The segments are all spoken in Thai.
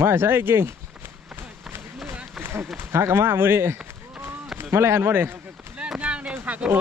มาใช่เก่งหากะมามือนี้มาแลนบ่เนี่ยแล่นย่างเดียวหักก็โอ้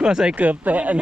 ก็ใส่เกือบแตะอัน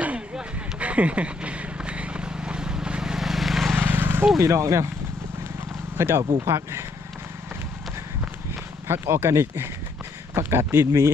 โอ้พี่น้องเนี่ยเขาเจ้าปลูกผักผักออร์แกนิกผักกาดตีนหมี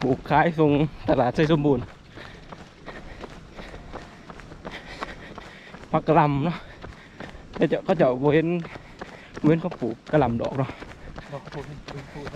ปลูกขายส่งตลาดไซสมบูรณ์ ผักกระหลำเนาะเขาเจ้าเขาเจ้าเว้นเว้นเขาปลูกกระหลำดอกเนาะบอกพูดพูด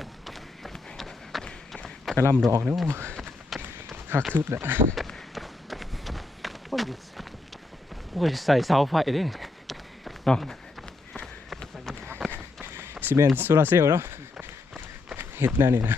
กระหลำดอกเนี่ยโอ้คักสุดอะโอ้ยโอ้ยใส่เสาไฟเด้วยเนาะซีเมนต์โซลาร์เซลล์เนาะเห็ดแน่นี่นะ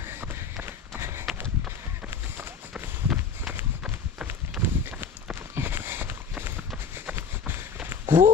โอ้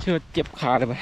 เชื่อเจ็บขาเลยไป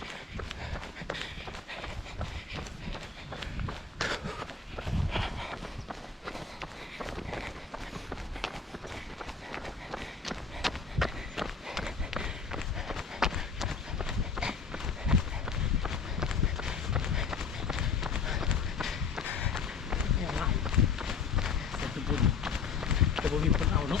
แต่ผมมีคนเอาเนาะ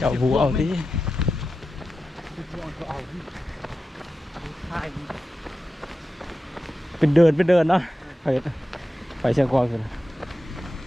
เขาจะเอาบูเอาที่คือเอาก็เอาใช่เป็นเดินเป็นเดินเนาะไปไปเชียงกวางกัน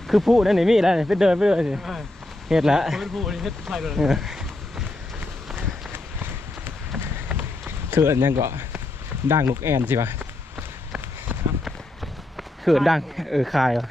คือผู้นั่นนี่มีแล้วนี่เป็นเดินไปเลยสิเห็ดละคนเป็นผู้นี่เฮ็ดใช่เลยเออเขื่อนยังก็ด่างนกแอ่นสิวะเขื่อนด่างเออคายวะ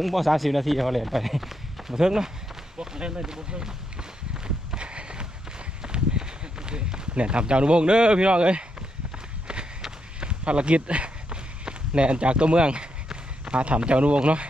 ถึงบ่สามสิบนาทีเขาเรียนไปมาถึงเนาะบอกเล่นเลยจะบอกเล่นเนี่ยทำเจ้าหนุ่มงเด้อพี่น้องเอ้ยภารกิจแล่นจากตัวเมืองมาทำเจ้าหนุ่มงเนาะ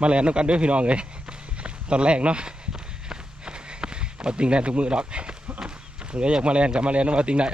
มาแล่นน้ำกันเด้อพี่น้องเอ้ยตอนแรกเนาะเอาติงแล่นทุกมือดอกเดี๋ยวอยากมาแล่นกับมาแล่นน้ำเอาติงได้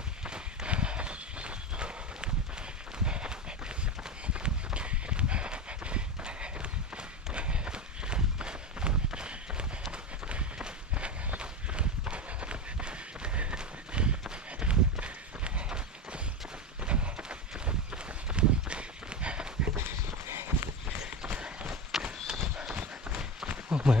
เหมือน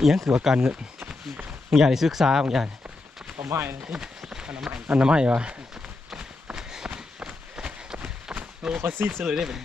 อิหยังคือว่าการเงินบางอย่างนี่ศึกษาบางอย่างทำไมนะที่ทำไมอันนั้นไม่วะโอ้เขาซีดเลยได้เป็น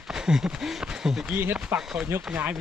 เมื่อกี้เฮ็ดปักเขายกย้ายไป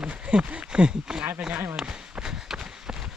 ย้ายไปย้ายมัน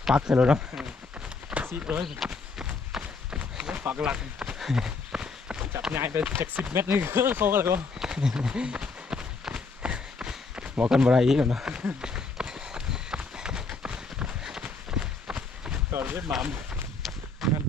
ปักเสร็จแล้วเนาะซีดเลยปักหลักจับย้ายไปจากสิบเมตรนี่เขาก็เลยว่าบอกกันบ่ไรอีกแล้วเนาะ ก่อนเล่นหมามงั้น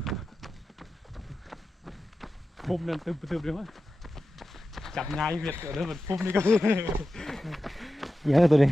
ปุ่มนั่นตึมตึมเลยวะจับย้ายเวียดเดี๋ยวมันปุ่มนี่ก็ อิหยังตัวนี้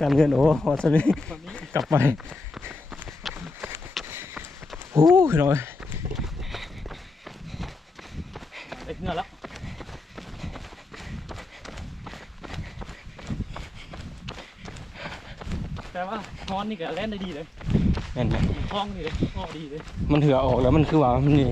การเงินโอ้วัดสนี้ ตอนนี้ กลับไปโอ้ยน้อย ได้เงื่อ แล้วแต่ว่าฮอนนี่ก็เล่นได้ดีเลยแม่นไหมห้องนี่เลยห้องดีเลยมันเถื่อออกแล้วมันคือว่ามันนี่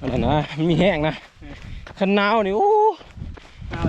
อะไรนะมันมีแห้งนะคันหนาวนี่โอ้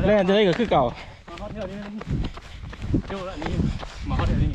แล่นจะได้ก็คือเก่ามาฮอตเที่ยวนี้มันเที่ยวแล้วนี่มาฮอตเที่ยวนี้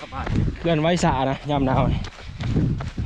สบายเพื่อนไว้สานะยามหนาวนี่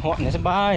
เหาะเนี่ยสบาย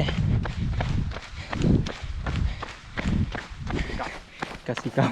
กสิกรรม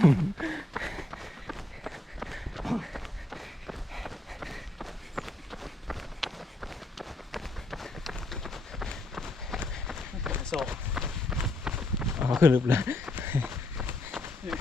โซ อ๋อคือลึบเลย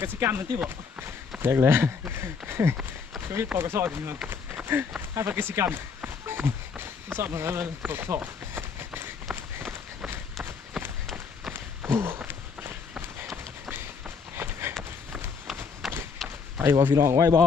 กสิกรรมมันที่บอกแจ็คเลยก็มีปกสถึงมันให้ปกสิกรรมสอบมาแล้วมันปกสไปบ่พี่น้องไว้บ่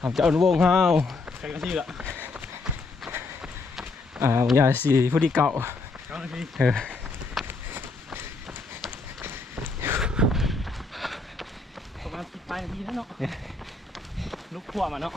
ทำเจ้าหนุ่มวงเฮาใช้กันที่ละอ่าอย่าสีผู้ที่เก่าเก้านาทีเออ ประมาณสิบป ลายนาทีแล้วเนาะลุกขั้วมาเนาะ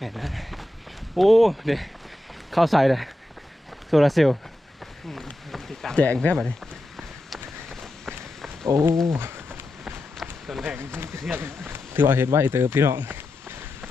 เห็นนะโอ้เดี๋ยวเข้าใส่เลยโซลาร์เซลล์อืมติดตามแจงแค่แบบนี้โอ้ตอนแรกมันเทือนถือว่าเห็นไว้เติมพี่น้อง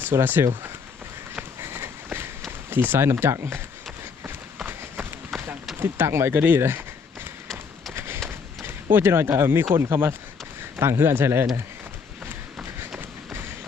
โซลาร์เซลล์ที่ซ้ายน้ำจังจังที่ตั้งไว้ก็ดีเลยโอ้จะหน่อยก็มีคนเข้ามาตั้งเฮือนใช่แล้วนะ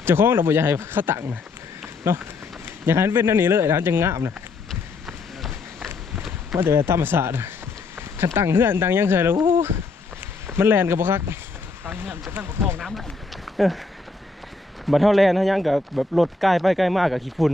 เจ้าของเราบอกอยากให้เขาตั้งนะเนาะอยากให้มันเป็นอันนี้เลยนะจะงามนะว่าจะธรรมศาสตร์คันตั้งเฮือนตั้งหยังใช่แล้วโอ้มันแลนกับบ่คักตั้งเงินจะตั้งกระพองน้ำแล้วบัดเท่าแลนเท่าหยังกับแบบรถใกล้ไปใกล้มากกับขี้ฝุ่น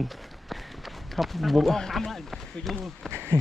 ครับตั้งกบ่ระพองน้ำแล้วไปดู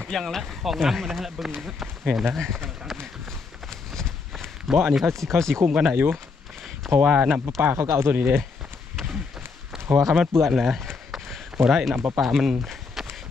เบียงแล้วของน้ำมันนะฮะบึงนะเห็นนะตั้งบ่อันนี้เขาเขาสีคุมกันไหนอยู่ เพราะว่าน้ำประปาเขาก็เอาตัวนี้เลยเพราะ ว่าคันมันเปื้อนแหละบ่ได้น้ำประปามัน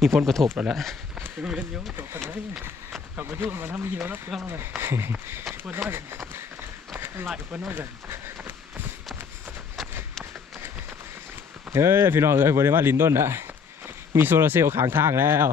มีผลกระทบแล้วนะคือมันเยอะจบกันเลยขับไปดูมันทำมีแล้วรับเพื่อนเลยเพื่อนน้อยมันไหลเพื่อนน้อยเลยเฮ้ยพี่น้องเอ้ยบริมาลินต้นนะมีโซลาร์เซลล์ขางทางแล้ว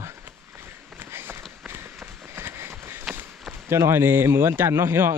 เจ้าน้อยนี่มือวันจันทร์เนาะพี่น้อง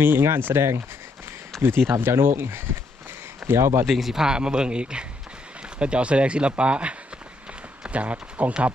มีงานแสดงอยู่ที่ทำเจ้าโนกเดี๋ยวบาติงสิพามาเบิ่งอีกก็จะเอาแสดงศิลปะ จากกองทัพ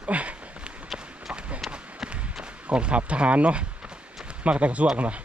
กองทัพทหารเนาะมากแต่กระทรวงนาะ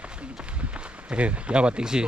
เออเดี๋ยวบาติงสิ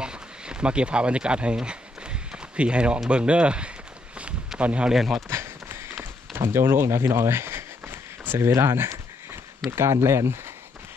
มาเก็บภาพบรรยากาศให้พี่ให้น้องเบิ่งเด้อตอนนี้เราเรียนฮอตทำเจ้าโลกนะพี่น้องเลยใช้เวลานะในการแลน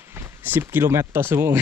10 กิโลเมตรต่อชั่วโมง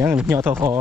ยังยอทคอ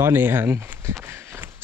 ตอนนี้ฮัน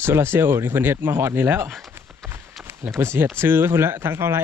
โซลาเซลล์นี่เพิ่นเฮ็ดมาฮอดนี่แล้วแล้วเพิ่นสิเฮ็ดซื้อไว้พุ่นละทางเข้าไร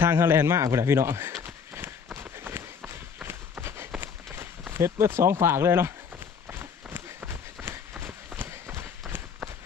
ทางเข้าแลนมากพุ่นละพี่น้องเฮ็ดเบิดสองฝากเลยเนาะ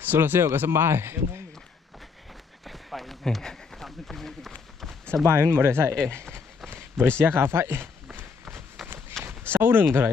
โซลาเซลล์ก็สบายสบายมันบ่ได้ใส่บ่ได้เสียค่าไฟเสาหนึ่งเท่าไหร่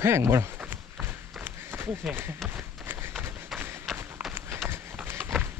แพงบ่เนาะ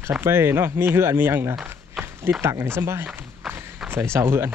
ขัดไปเนาะมีเหือนมียังนะติดตั้งอันนี้สบาย ใส่เสาเหือน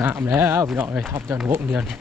น้ำแล้วพี่น้องเลยทับจ้าหนูเดียวนี่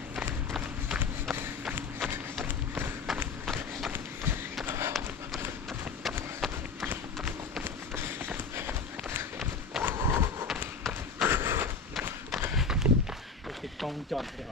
ติดกล้อดเดี๋ยว มีติด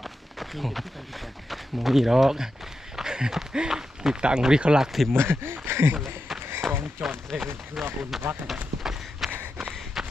ที่กล้องจอดหมูนี่ดอกติดตั้งวิเขาลักถิ่มกล้องจอดเลยเพื่ออุ่นรักนะ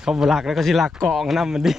เขาบลักแล้วก็สิลักกองน้ำมันดิ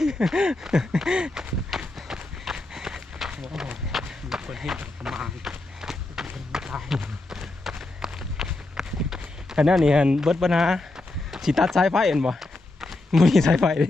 โอ้โหมีคนที่มาตายคันนี้นี่ฮันเบิดปัญหาสิตัดสายไฟเห็นบ่มึงมีสายไฟดิ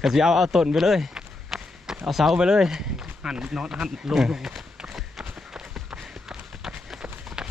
ก็สิเอาเอาต้นไปเลย เอาเสาไปเลย หันน็อตหันลงลง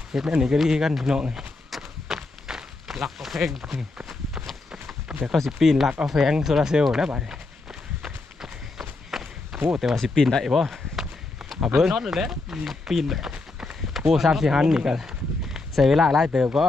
เฮ็ดแนั่นนี่ก็ดีกันพี่น้องหลักก็เพ่งเดี๋ยวเขาสิปีนลักเอาแฟงโซลาร์เซลล์แล้วบัดนี้โอ้แต่ว่าสิปีนได้บ่เอาเบิ่งน็อตเลยแหละปีนเลยโอ้สามสี่หันนี่ก็ใช้เวลาหลายเติบก็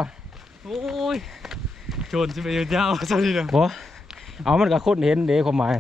โอ้ยโจรจะไปยาวๆซะทีเดียวบ่เอามันก็คนเห็นเด้ความหมาย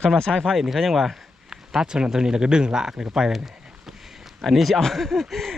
คันมาใช้ไฟนี่เขายังว่า ตัดส่วนนั้นตัวนี้แล้วก็ดึงลากเลยก็ไปเลย อันนี้จะเอา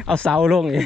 เอาเสาลงอี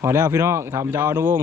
พอแล้วพี่น้องทำจะเอานุวง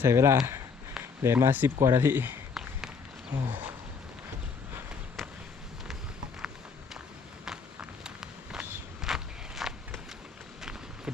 ใส่เวลาเรียนมาสิบกว่านาที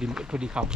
โอ้พอดีพอดีครับ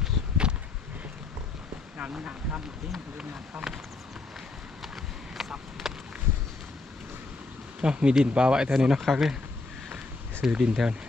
งานงานค่ำนี่เรื่องงานค่ำซับเนาะมีดินปลาไว้แถวนี้เนาะคักเลยซื้อดินแถวนี้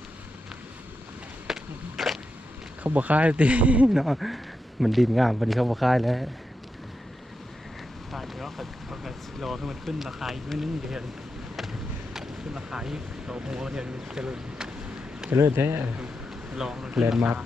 เขาบอกค่ายตีเนาะมันดินงามวันนี้เขาบอกค่ายแล้วตายเดี๋ยวเขาเขาจะรอให้มันขึ้นราคาอีกนิดนึงเดี๋ยวเห็นขึ้นราคาอีกรอหัวเดี๋ยวมันจะเลยเจะเริ่มแท้ลองมันแลนด์มาร์ค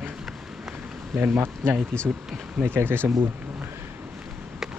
แลนด์มาร์กใหญ่ที่สุดในแกงไทยสมบูรณ์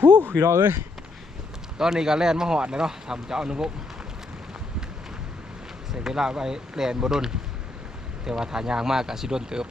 ฮู้พี่น้องเอ้ยตอนนี้ก็แลนด์มาหอดแล้วเนาะทำเจ้าอนุภพใส่เวลาไปแลนด์บดนแต่ว่าฐานยางมากกับสิโดนเติบ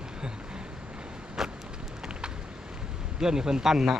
เดี๋ยวนี้เพิ่นตั้นน้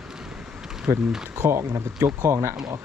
ำเพิ่นคลองนะเพิ่นจกคลองน้ำออก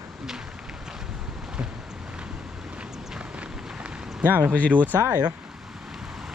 ย่างมันเพิ่นสิดูดทรายเนาะ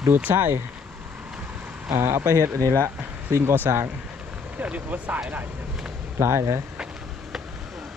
ดูดทราย อ่าเอาไปเฮ็ดอันนี้ละสิ่งก่อสร้างเดี๋ยวนี้ผมว่าสายไหลเนี่ยหลายเลย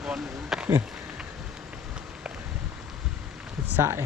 บอลหนูสาย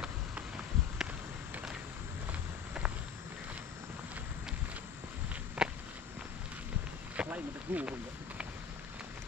ไล่มันจะหูผมเนี่ย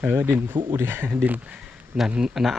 เออดินผู้ดิดินนั่นน้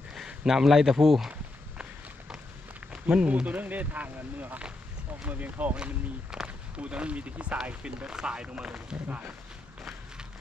ำน้ำไหลแต่ผู้มันปูตัวนึงได้ทางกันเมื่อครับออกมาเวียงทองเนี่ยมันมี ปูตัวนั้นมีแต่ที่ทรายเป็นแบบทรายลงมาเลยทราย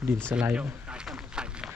ดินสไลด์ เดี๋ยวกลายเป็นทรายมา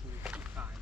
ปูที่ทราย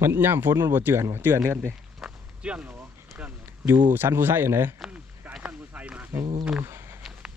มันย่ามฝนมันบ่เจือนบ่เจือนเทือนไปเจื้อนเหรอเจื้อนเหรออยู่สันผู้ไส้อันไหนอืมกลายพันธุ์ปูไทยมาโอ้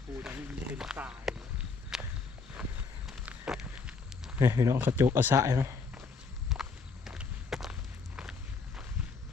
ปูตัวนี้เป็นทราย นี่พี่น้องเขาจกเอาสายเนาะ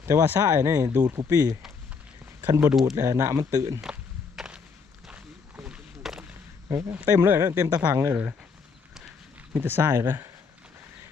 แต่ว่าสายนี่ดูดกูปี้คันบดูดแล้วน้ำมันตื่นเออเต็มเลยนะเต็มตะพังเลยเหรอมีแต่สายแล้ว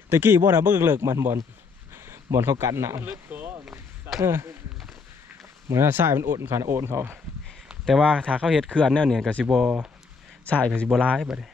ตะกี้บ่นะเบิกเลิกมันบอลบอลเขากันน้ำลึกตัวทรายเออเหมือนว่าทรายมันโอนเขาโอนเขา แต่ว่าถ้าเขาเฮ็ดเขื่อนแนวเนี่ยกับสิบทรายกับสิบร้ายบัดนี้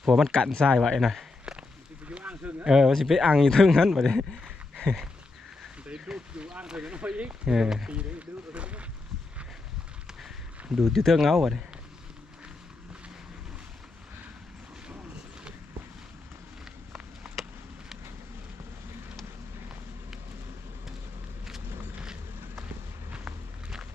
เพราะมันกันทรายไว้นะสิไปอยู่อ่างเชิงนะเออมันสิไปอังอยู่เทึงนั้นไปดูดอยู่อ่าง เชิงกันเอาอีกเออปีเลยดูดอาปเลยดูดอยู่เงเอาบันี้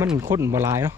มันคนบลายเนาะ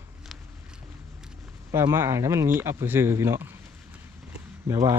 ป้ามาอ่านแล้วมันมีอัพซื่อพี่เนาะแบบว่า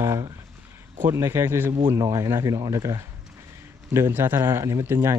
คนในแข้งสมบูรณ์หน่อยนะพี่น้องแล้วก็เดินสาธารณะนี่มันจะใหญ่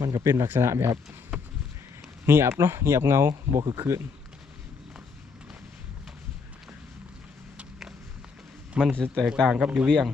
มันก็เป็นลักษณะแบบเงียบเนาะเงียบเงาบคือคืนมันจะแตกต่างกับอยู่เวียง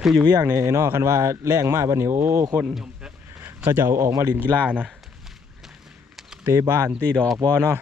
คืออยู่เวียงเนี่ยเนาะคันว่าแรงมากวันนี้โอ้คนยมเถอะเขาจะเอาออกมาลินกีฬานะเตะบ้านตีดอกบอเนาะ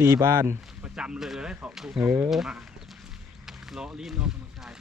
ตีบ้านประจำเลยเลยเขาปูเออมาเลาะลิ้นออกกำลังกาย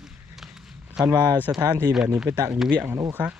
คันว่าสถานที่แบบนี้ไปตั้งอยู่เวียงโอ้ครับ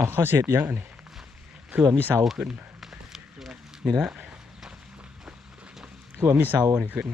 เอาเข้าเสร็จยังอันนี้ คือว่ามีเสาขึ้นคืออะไรนี่ละคือว่ามีเสาอันนี้ขึ้น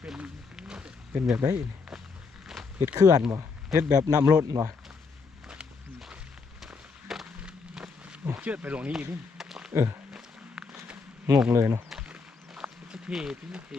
เป็นเป็นแบบไหนนี่เฮ็ดเคลื่อนบ่เฮ็ดแบบน้ำล้นบ่เชือดไปลงนี้อีกนี่งงเลยเนาะจะเทที่เท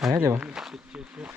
อะไรจะบ่เชือดเชือดเชือด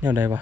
แนวใดบ่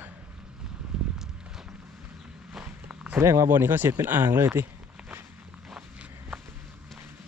แส ดงว่าบ่อนี้เขาเสร็จเป็นอ่างเลยติ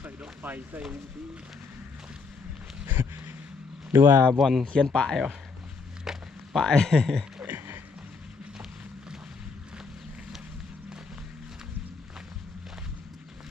ใส่ดอกไฟใส่ที่หรือว่าบอลเขียนป้ายบ่ป้าย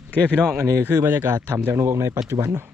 โอเคพี่น้องอันนี้คือบรรยากาศทำจากนวกในปัจจุบันเนาะ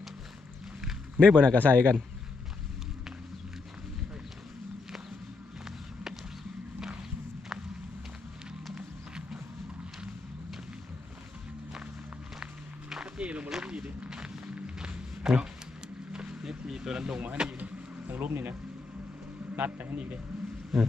นี่บนอากาศใส่กัน ถ้าเทลงมาลุ่มดีดิ ฮะ นี่มีตัวนั้นลงมาให้ดีเลยทางลุ่มนี่นะรัดไปให้ดีเลยอืม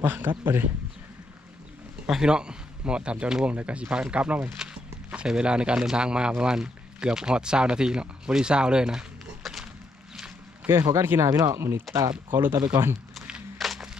ไปกลับไปเลยไปพี่น้องเหมาะตามเจ้าน่วงแล้วก็สิพากันกลับเนาะไปใช้เวลาในการเดินทางมาประมาณเกือบฮอดเศร้านาทีเนาะบริเศร้าเลยนะโอเคขอการขีนาพี่น้องมันนี้ตาขอรถตาไปก่อน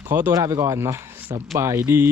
ขอตัวลาไปก่อนเนาะสบายดี